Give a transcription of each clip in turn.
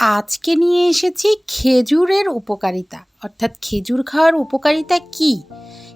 আজকে নিয়ে এসেছি খেজুরের উপকারিতা। অর্থাৎ খেজুর খাওয়ার উপকারিতা কি?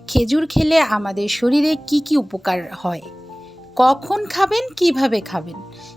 খেজুর খেলে আমাদের শরীরে কি কি উপকার হয়? কখন খাবেন? কীভাবে খাবেন?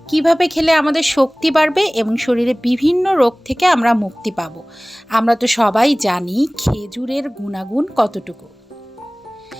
কীভাবে খেলে আমাদের শক্তি বাড়বে এবং শরীরে বিভিন্ন রোগ থেকে আমরা মুক্তি পাবো? আমরা তো সবাই জানি খেজুরের গুণাগুণ কতটুকু।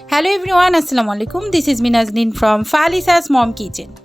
হ্যালো এভরিওয়ান আসসালামু আলাইকুম। This is Minajnin from Falisas mom kitchen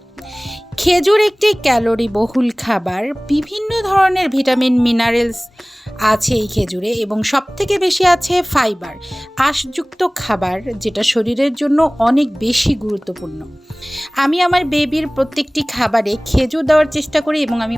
খেজুর একটি ক্যালোরি বহুল খাবার, বিভিন্ন ধরনের ভিটামিন, মিনারেলস আছে এই খেজুরে এবং সব থেকে বেশি আছে ফাইবার, আঁশযুক্ত খাবার যেটা শরীরের জন্য অনেক বেশি গুরুত্বপূর্ণ। আমি আমার বেবির প্রত্যেকটি খাবারে খেজুর দেওয়ার চেষ্টা করি এবং আমি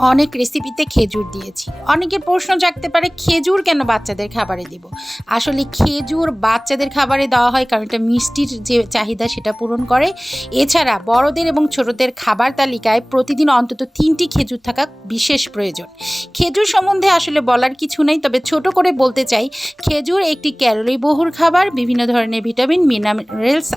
অনেক রেসিপিতে খেজুর দিয়েছি। অনেকে প্রশ্ন জাগতে পারে, খেজুর কেন বাচ্চাদের খাবারে দেব? আসলে খেজুর বাচ্চাদের খাবারে দেওয়া হয় কারণ এটা মিষ্টির যে চাহিদা সেটা পূরণ করে। এছাড়া বড়দের এবং ছোটদের খাবার তালিকায় প্রতিদিন অন্তত তিনটি খেজুর থাকা বিশেষ প্রয়োজন। খেজুর সম্বন্ধে আসলে বলার কিছু নেই, তবে ছোট করে বলতে চাই, খেজুর একটি ক্যালোরি বহুর খাবার, বিভিন্ন ধরনের ভিটামিন, মিনারেলস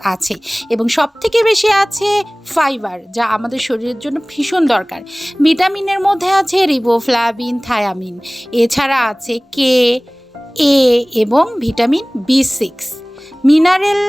আছে এবং সবথেকে বেশি আছে ফাইবার, যা আমাদের শরীরের জন্য ভীষণ দরকার। ভিটামিনের মধ্যে আছে রিবোফ্লাভিন থায়ামিন এছাড়া আছে কে এ এবং vitamin B six mineral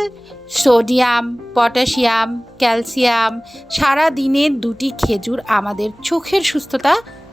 sodium potassium calcium সারা দিনে দুটি খেজুর আমাদের চোখের সুস্থতা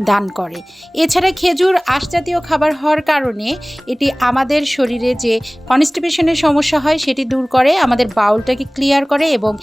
দান করে। এছাড়া খেজুর আঁশজাতীয় খাবার হওয়ার কারণে এটি আমাদের শরীরে যে কনস্টিপেশনের সমস্যা হয়, সেটি দূর করে, আমাদের বাউলটাকে ক্লিয়ার করে এবং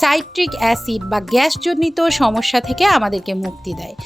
সাইট্রিক অ্যাসিড বা গ্যাসজনিত সমস্যা থেকে আমাদেরকে মুক্তি দেয়।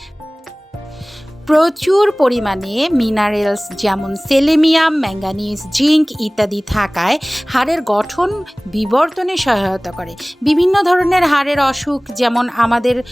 প্রচুর পরিমাণে মিনারেলস যেমন সেলেমিয়াম ম্যাঙ্গানিজ জিঙ্ক ইত্যাদি থাকায় হাড়ের গঠন বিবর্তনে সহায়তা করে। বিভিন্ন ধরনের হাড়ের অসুখ যেমন আমাদের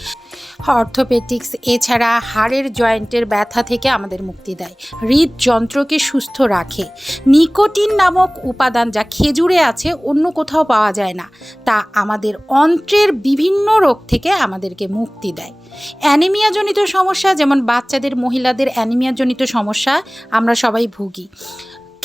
অর্থোপেটিক্স এছাড়া হাড়ের জয়েন্টের ব্যথা থেকে আমাদের মুক্তি দেয়। হৃদযন্ত্রকে সুস্থ রাখে। নিকোটিন নামক উপাদান যা খেজুরে আছে, অন্য কোথাও পাওয়া যায় না। তা আমাদের অন্ত্রের বিভিন্ন রোগ থেকে আমাদেরকে মুক্তি দেয়। অ্যানিমিয়াজনিত সমস্যা যেমন বাচ্চাদের মহিলাদের অ্যানিমিয়াজনিত সমস্যা, আমরা সবাই ভুগি।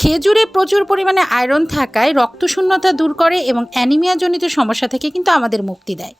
খেজুরে প্রচুর পরিমাণে আয়রন থাকায় রক্তশূন্যতা দূর করে এবং অ্যানিমিয়াজনিত সমস্যা থেকে কিন্তু আমাদের মুক্তি দেয়।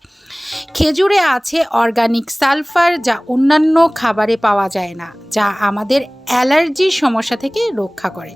খেজুরে আছে অর্গানিক সালফার যা অন্যান্য খাবারে পাওয়া যায় না, যা আমাদের অ্যালার্জির সমস্যা থেকে রক্ষা করে।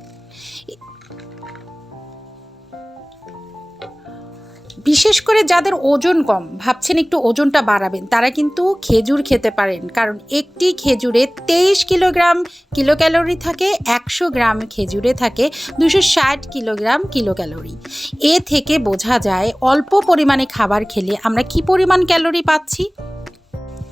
বিশেষ করে যাদের ওজন কম, ভাবছেন একটু ওজনটা বাড়াবেন, তারা কিন্তু খেজুর খেতে পারেন। কারণ একটি খেজুরে তেইশ কিলোগ্রাম কিলো ক্যালোরি থাকে, একশো গ্রাম খেজুরে থাকে, দুশো ষাট কিলোগ্রাম কিলো ক্যালোরি এ থেকে বোঝা যায় অল্প পরিমাণে খাবার খেলে আমরা কি পরিমাণ ক্যালোরি পাচ্ছি?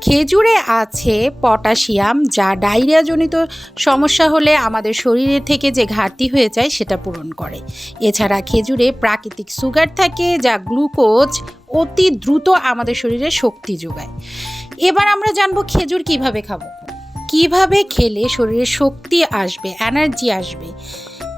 খেজুরে আছে পটাশিয়াম, যা ডায়রিয়াজনিত সমস্যা হলে আমাদের শরীরে থেকে যে ঘাটতি হয়ে যায় সেটা পূরণ করে। এছাড়া খেজুরে প্রাকৃতিক সুগার থাকে, যা গ্লুকোজ অতি দ্রুত আমাদের শরীরে শক্তি যোগায়। এবার আমরা জানব খেজুর কীভাবে খাব। কীভাবে খেলে শরীরে শক্তি আসবে, এনার্জি আসবে?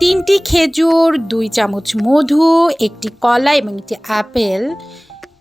তিনটি খেজুর, দুই চামচ মধু, একটি কলা এবং একটি আপেল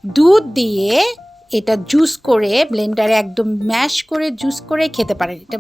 দুধ দিয়ে এটা জুস করে ব্লেন্ডারে একদম ম্যাশ করে জুস করে খেতে পারেন। এটা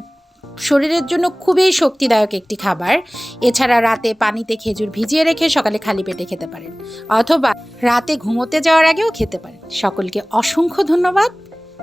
শরীরের জন্য খুবই শক্তিদায়ক একটি খাবার। এছাড়া রাতে পানিতে খেজুর ভিজিয়ে রেখে সকালে খালি পেটে খেতে পারেন। অথবা রাতে ঘুমোতে যাওয়ার আগেও খেতে পারেন। সকলকে অসংখ্য ধন্যবাদ।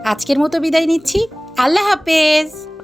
আজকের মতো বিদায় নিচ্ছি। আল্লাহ হাফেজ।